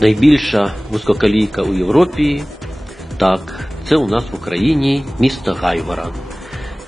найбільша вузькоколійка у Європі. Так, це у нас в Україні місто Гайворон.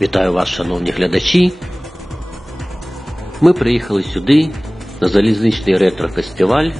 Вітаю вас, шановні глядачі. Ми приїхали сюди на залізничний ретро-фестиваль,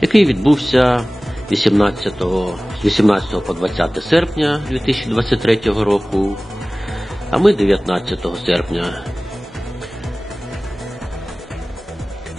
який відбувся 18, з 18 по 20 серпня 2023 року, а ми 19 серпня.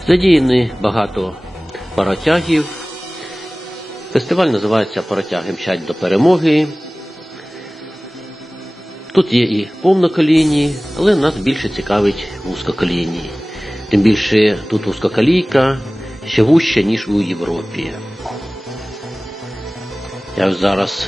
Задіяні багато паротягів. Фестиваль називається Паротяги мчать до перемоги. Тут є і повноколійні, але нас більше цікавить вузькоколійні. Тим більше тут вузькоколійка ще вужча, ніж у Європі. Я зараз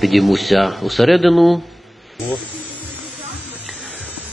підіймуся усередину.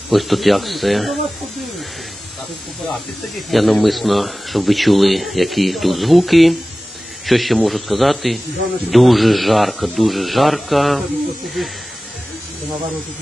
Ось тут як все. Я навмисно, щоб ви чули, які тут звуки. Що ще можу сказати? Дуже жарко, дуже жарко.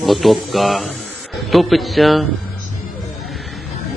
Бо топиться.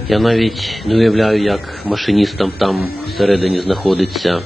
Я навіть не уявляю, як машиністам там всередині знаходиться.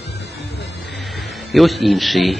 І ось інший.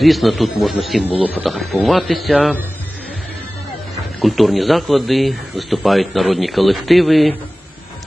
Звісно, тут можна всім було фотографуватися. Культурні заклади, виступають народні колективи.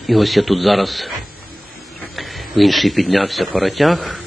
І ось я тут зараз інший піднявся паротяг,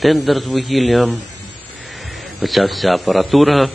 тендер з вугіллям, оця вся апаратура.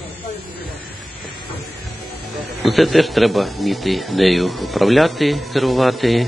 Ну, це теж треба вміти нею управляти, керувати.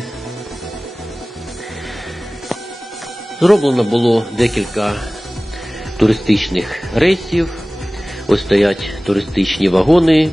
Зроблено було декілька туристичних рейсів. Ось стоять туристичні вагони.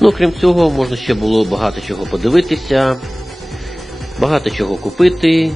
Ну, крім цього, можна ще було багато чого подивитися, багато чого купити.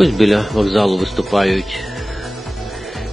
Ось біля вокзалу виступають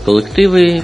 колективи.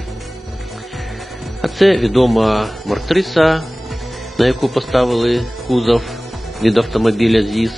А це відома мортриса, на яку поставили кузов від автомобіля ЗІС.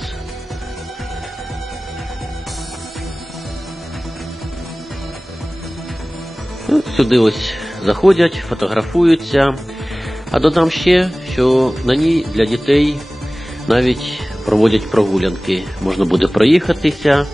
Ну, Сюди ось заходять, фотографуються. А додам ще, що на ній для дітей навіть проводять прогулянки. Можна буде проїхатися.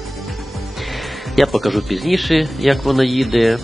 Я покажу пізніше, як вона їде.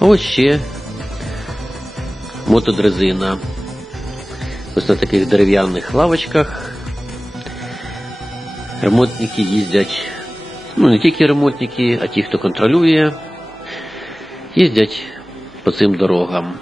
Ось ще мотодрезина. Ось на таких дерев'яних лавочках. Ремонтники їздять, ну не тільки ремонтники, а ті, хто контролює, їздять по цим дорогам.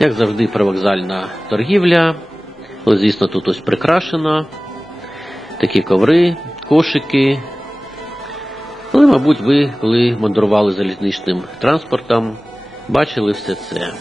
Як завжди, привокзальна торгівля. Ось, звісно, тут ось прикрашена. Такі коври, кошики. Але, мабуть, ви, коли мандрували залізничним транспортом, бачили все це.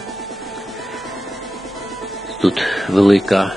Тут велика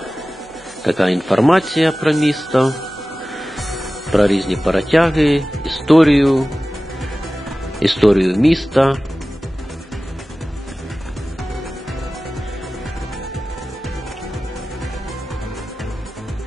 така інформація про місто, про різні паротяги, історію, історію міста.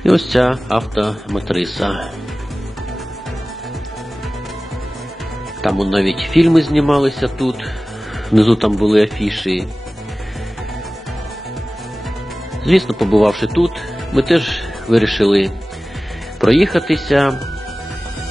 І ось ця автомотриса. Там навіть фільми знімалися тут. Внизу там були афіші. Звісно, побувавши тут, ми теж вирішили проїхатися,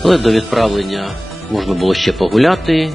але до відправлення можна було ще погуляти.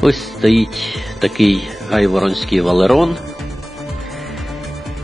Ось стоїть такий гайворонський валерон.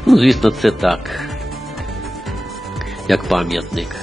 Ну, звісно, це так, як пам'ятник.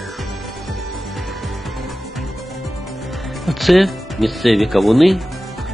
Це місцеві кавуни.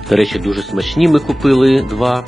До речі, дуже смачні ми купили два.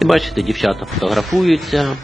І бачите, дівчата фотографуються.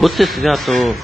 Бо це свято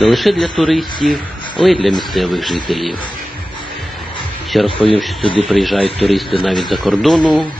не лише для туристів, але й для місцевих жителів. Ще розповім, що сюди приїжджають туристи навіть за кордону.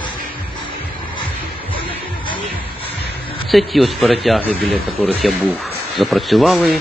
Це ті ось перетяги, біля яких я був, запрацювали.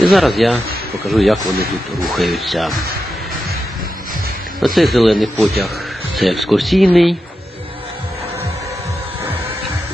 І зараз я покажу, як вони тут рухаються. Оцей зелений потяг це екскурсійний.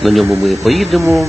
На ньому ми поїдемо,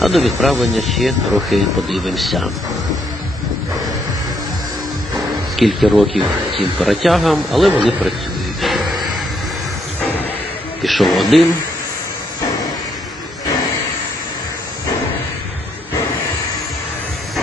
а до відправлення ще трохи подивимося. Скільки років цим перетягам, але вони працюють. Пішов один,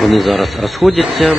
Вони зараз розходяться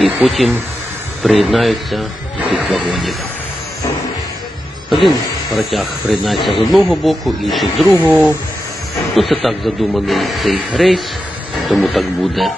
і потім приєднаються до тих вагонів. Один протяг приєднається з одного боку, інший з другого. Ну, це так задуманий цей рейс, тому так буде.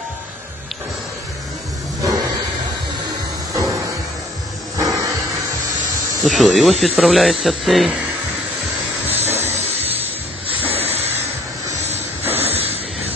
Ну що, і ось відправляється цей.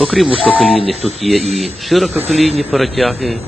Окрім вузькоколійних, тут є і ширококолійні перетяги.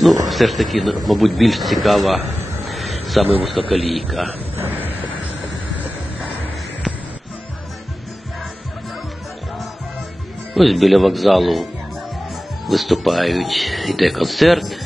Ну, все ж таки, мабуть, більш цікава саме вузькоколійка. Ось біля вокзалу виступають, йде концерт.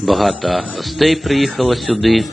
Багато гостей приїхало сюди.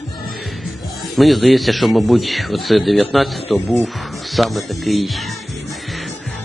Мені здається, що, мабуть, оце 19-го був саме такий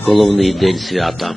головний день свята.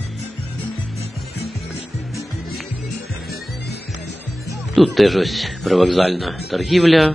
Тут теж ось привокзальна торгівля.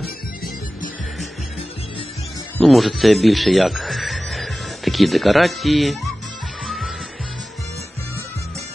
Ну, може, це більше як такі декорації.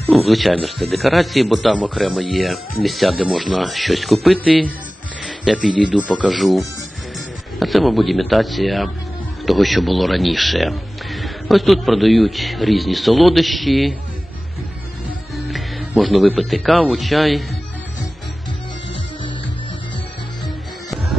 Ну, звичайно ж, це декорації, бо там окремо є місця, де можна щось купити. Я підійду, покажу. А це, мабуть, імітація того, що було раніше. Ось тут продають різні солодощі. Можна випити каву, чай.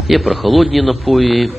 Є прохолодні напої.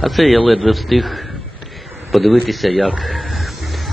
А це я ледве встиг подивитися, як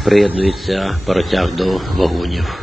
приєднується паротяг до вагонів.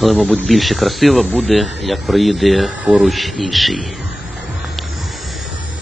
Але, мабуть, більше красиво буде, як проїде поруч інший.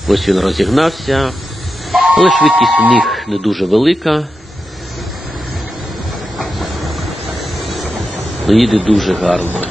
Ось він розігнався, але швидкість у них не дуже велика. Ну, їде дуже гарно.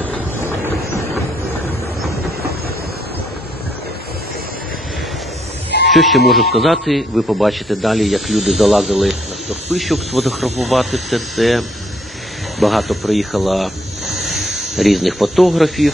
Що ще можу сказати? Ви побачите далі, як люди залазили на стовпи, щоб сфотографувати все це. Багато приїхало різних фотографів,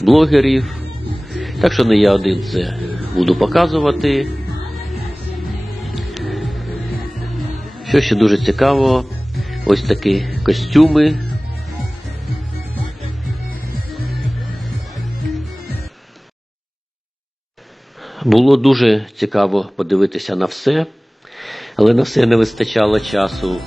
блогерів. Так що не я один це буду показувати. Що ще дуже цікаво, ось такі костюми. Було дуже цікаво подивитися на все, але на все не вистачало часу.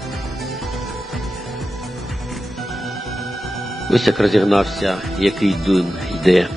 Ось як розігнався, який дим йде.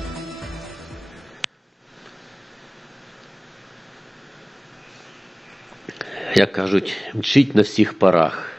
Як кажуть, мчить на всіх парах.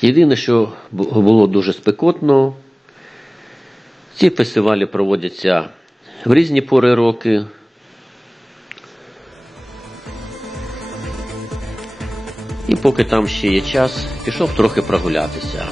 Єдине, що було дуже спекотно, ці фестивалі проводяться в різні пори роки. І поки там ще є час, пішов трохи прогулятися.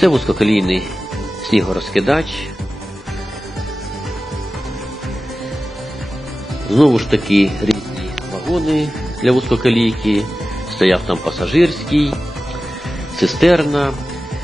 Це вузькоколійний снігорозкидач. Знову ж таки різні вагони для вузькоколійки. Стояв там пасажирський, цистерна.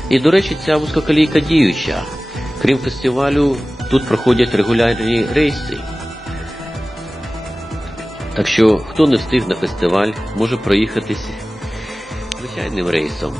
І, до речі, ця вузькоколійка діюча. Крім фестивалю, тут проходять регулярні рейси. Так що, хто не встиг на фестиваль, може проїхатись звичайним рейсом.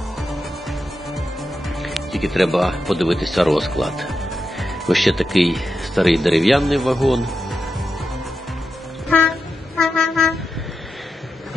Тільки треба подивитися розклад. Ось ще такий старий дерев'яний вагон.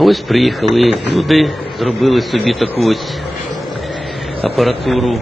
Ось приїхали люди, зробили собі таку ось апаратуру,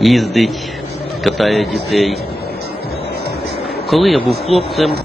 їздить, катає дітей. Коли я був хлопцем,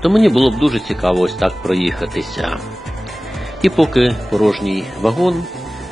то мені було б дуже цікаво ось так проїхатися. І поки порожній вагон,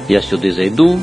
я сюди зайду.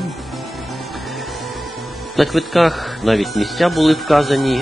На квитках навіть місця були вказані,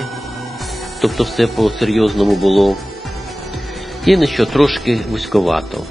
тобто все по-серйозному було. Єдине, що трошки вузьковато.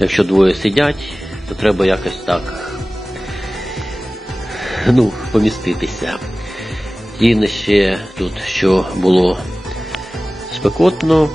Якщо двоє сидять, то треба якось так ну, поміститися. Єдине ще тут, що було спекотно,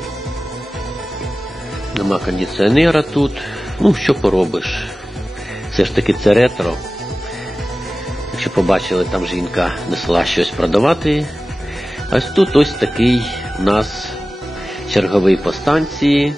нема кондиціонера тут. Ну, що поробиш? Все ж таки це ретро. Якщо побачили, там жінка несла щось продавати. Ось тут ось такий у нас черговий по станції.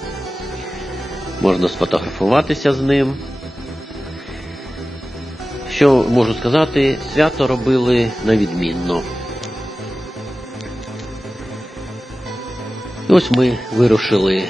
Можна сфотографуватися з ним. Що можу сказати, свято робили на відмінно. Ось ми вирушили.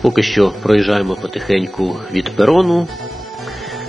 Поки що проїжджаємо потихеньку від перону,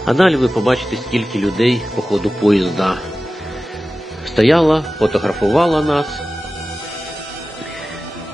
а далі ви побачите, скільки людей по ходу поїзда стояла, фотографувала нас.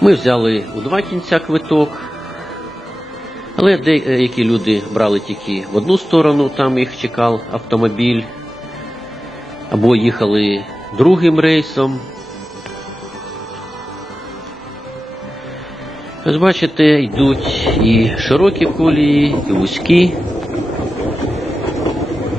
Ми взяли у два кінця квиток, але деякі люди брали тільки в одну сторону, там їх чекав автомобіль, або їхали другим рейсом. Ось бачите, йдуть і широкі колії, і вузькі,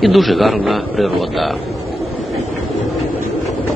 і дуже гарна природа.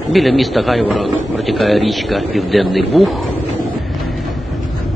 Біля міста Гайворон протікає річка Південний Буг,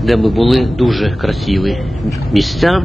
де ми були дуже красиві місця.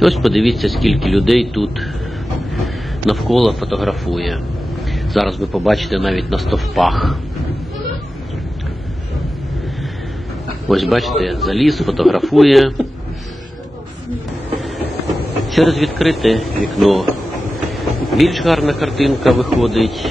І ось подивіться, скільки людей тут навколо фотографує. Зараз ви побачите навіть на стовпах. Ось бачите, заліз, фотографує. Через відкрите вікно більш гарна картинка виходить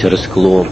через скло.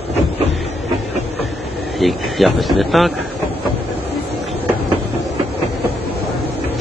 Якось не так.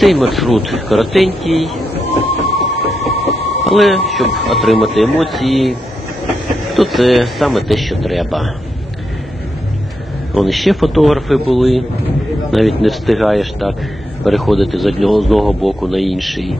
Цей маршрут коротенький, але щоб отримати емоції, то це саме те, що треба. Вон ще фотографи були, навіть не встигаєш так переходити з одного боку на інший.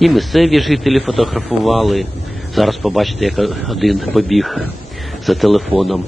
І місцеві жителі фотографували. Зараз побачите, як один побіг за телефоном.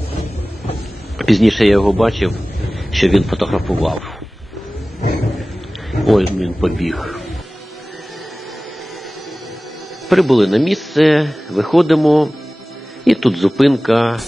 Пізніше я його бачив, що він фотографував. Ой, він побіг. Прибули на місце, виходимо, і тут зупинка,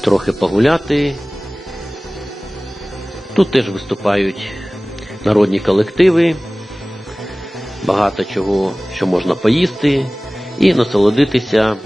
трохи погуляти. Тут теж виступають народні колективи, багато чого, що можна поїсти, і насолодитися,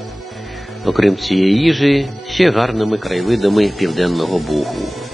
окрім цієї їжі, ще гарними краєвидами Південного Бугу.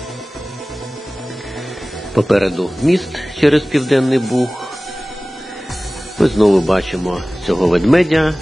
Попереду міст через Південний Буг. Ми знову бачимо цього ведмедя.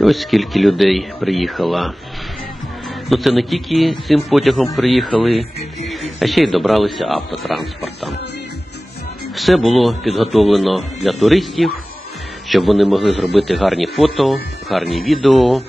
Ось скільки людей приїхало. Ну це не тільки цим потягом приїхали, а ще й добралися автотранспортом. Все було підготовлено для туристів, щоб вони могли зробити гарні фото, гарні відео.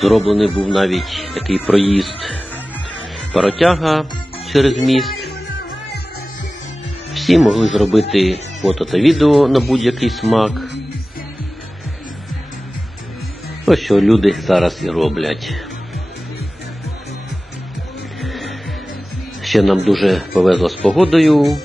Зроблений був навіть такий проїзд паротяга через міст. Всі могли зробити фото та відео на будь-який смак. Ось що люди зараз і роблять. Ще нам дуже повезло з погодою.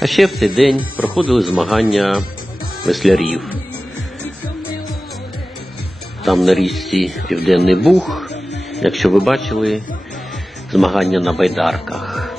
А ще в цей день проходили змагання веслярів. Там на річці Південний Буг, якщо ви бачили, змагання на байдарках.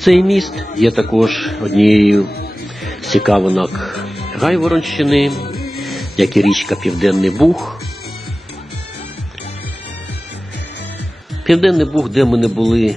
Цей міст є також однією з цікавинок Гайворонщини, як і річка Південний Буг. Південний Буг, де ми не були,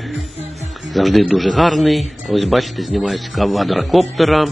завжди дуже гарний. Ось бачите, знімається квадрокоптера.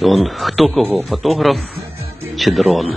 Вон хто кого, фотограф чи дрон.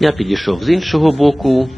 Я підійшов з іншого боку.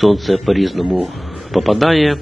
Сонце по-різному попадає,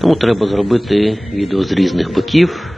тому треба зробити відео з різних боків.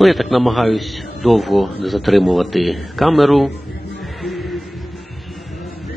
Ну, я так намагаюсь довго не затримувати камеру.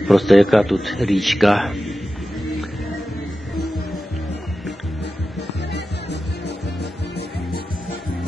Просто яка тут річка.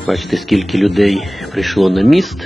Бачите, скільки людей прийшло на міст.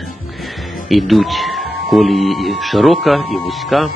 Йдуть колії і широка, і вузька.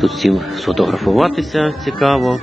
Тут всім сфотографуватися цікаво.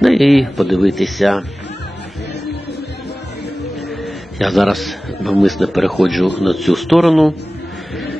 Ну і подивитися. Я зараз навмисно переходжу на цю сторону,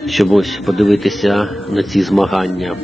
щоб ось подивитися на ці змагання.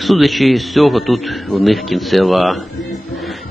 Судячи з цього, тут у них кінцева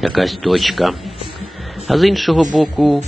якась точка. А з іншого боку,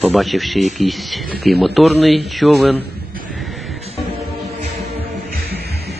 побачив ще якийсь такий моторний човен.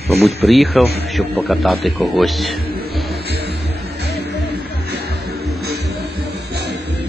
Мабуть, приїхав, щоб покатати когось.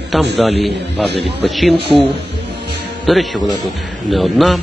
Там далі база відпочинку. До речі, вона тут не одна,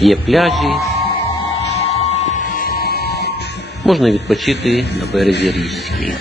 є пляжі. Можна відпочити на березі річки.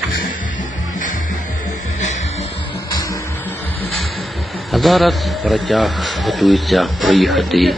А зараз протяг готується проїхати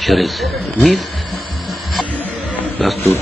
через міст. Нас тут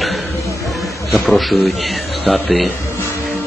запрошують стати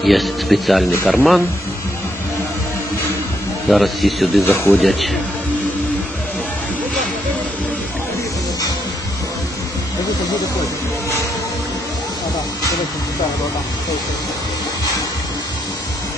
є спеціальний карман. Зараз всі сюди заходять.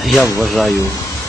Я вважаю,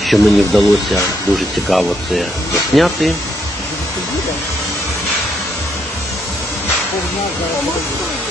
що мені вдалося дуже цікаво це засняти.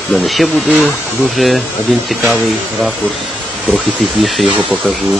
У мене ще буде дуже один цікавий ракурс, трохи пізніше його покажу.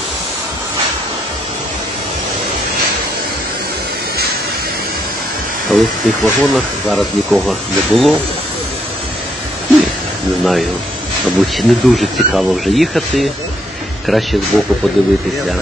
Але в цих вагонах зараз нікого не було. Не знаю, мабуть, не дуже цікаво вже їхати. Краще збоку подивитися.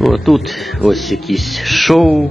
О, тут ось якісь шоу.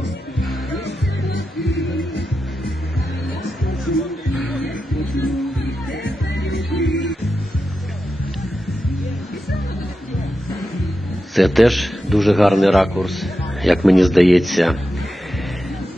Це теж дуже гарний ракурс, як мені здається,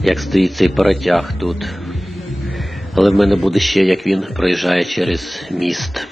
як стоїть цей паратяг тут. Але в мене буде ще, як він проїжджає через міст.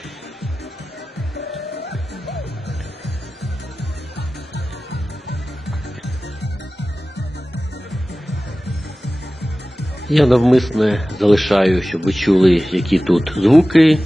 Я навмисне залишаю, щоб ви чули, які тут звуки.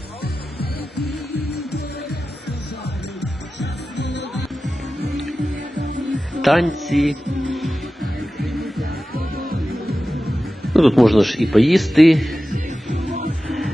Танці. Ну, тут можна ж і поїсти,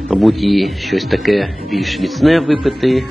мабуть, і щось таке більш міцне випити.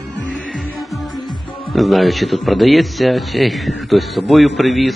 Не знаю, чи тут продається, чи хтось з собою привіз.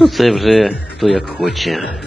Ну, це вже хто як хоче.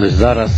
Ось зараз,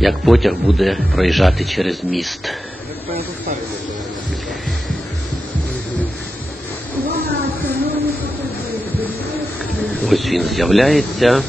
як потяг буде проїжджати через міст. Ось він з'являється.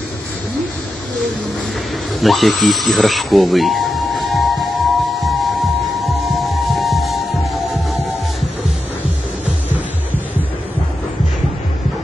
Наче якийсь іграшковий.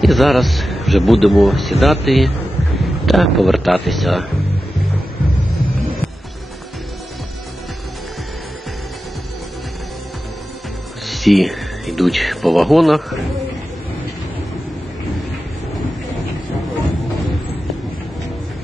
І зараз вже будемо сідати та повертатися. Всі йдуть по вагонах.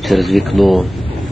Через вікно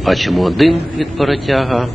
бачимо один від паротяга.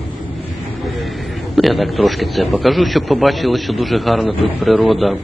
Ну, я так трошки це покажу, щоб побачили, що дуже гарна тут природа.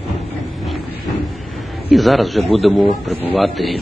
І зараз вже будемо прибувати.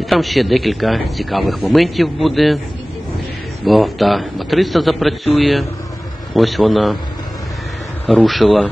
І там ще декілька цікавих моментів буде. Бо та матриса запрацює. Ось вона рушила.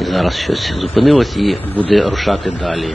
І зараз щось зупинилось і буде рушати далі.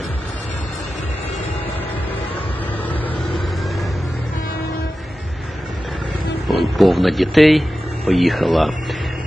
Дітей поїхала.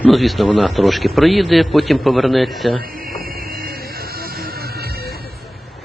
Ну, звісно, вона трошки проїде, потім повернеться.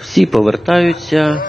Всі повертаються,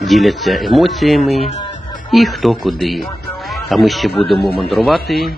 діляться емоціями і хто куди. А ми ще будемо мандрувати,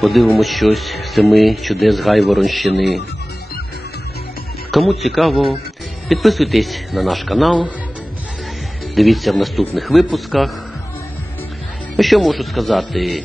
подивимось щось з семи чудес Гайворонщини. Кому цікаво, підписуйтесь на наш канал, дивіться в наступних випусках. Що можу сказати?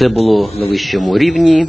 Це було на вищому рівні.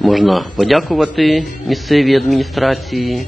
Можна подякувати місцевій адміністрації.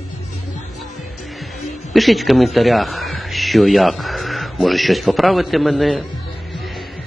Пишіть в коментарях, що як може щось поправити мене.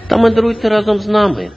Та мандруйте разом з нами.